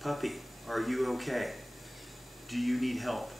Puppy, are you okay? Do you need help?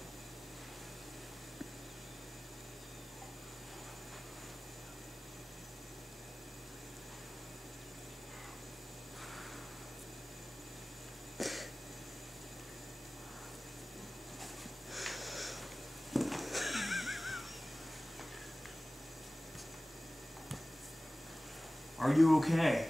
Are you okay?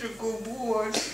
to go boy.